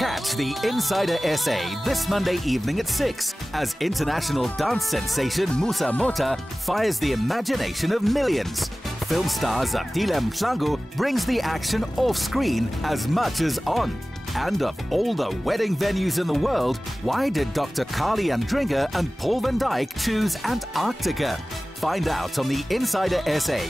Catch the Insider SA this Monday evening at 6 as international dance sensation Musa Motha fires the imagination of millions. Film star Sandile Mahlangu brings the action off screen as much as on. And of all the wedding venues in the world, why did Dr. Carly Andringa and Paul van Dyke choose Antarctica? Find out on the Insider SA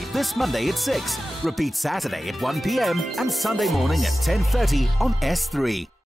this Monday at 6. Repeat Saturday at 1 p.m. and Sunday morning at 10:30 on S3.